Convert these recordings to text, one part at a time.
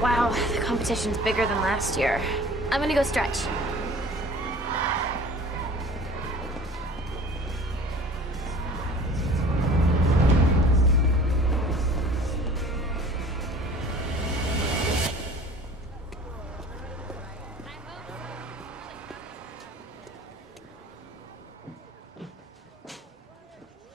Wow, the competition's bigger than last year. I'm gonna go stretch.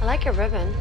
I like your ribbon.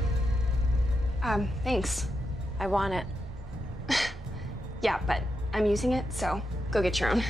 Um, thanks. I want it. Yeah, but I'm using it, so go get your own.